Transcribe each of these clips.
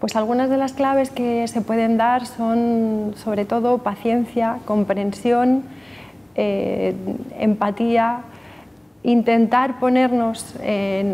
Pues algunas de las claves que se pueden dar son sobre todo paciencia, comprensión, eh, empatía, intentar ponernos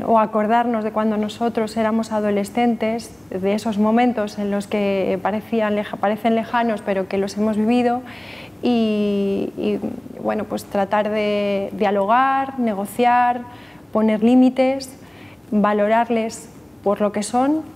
o acordarnos de cuando nosotros éramos adolescentes, de esos momentos en los que parecían, parecen lejanos pero que los hemos vivido y, bueno, pues tratar de dialogar, negociar, poner límites, valorarles por lo que son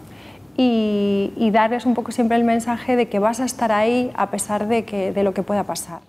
y, y darles un poco siempre el mensaje de que vas a estar ahí a pesar de, que, de lo que pueda pasar.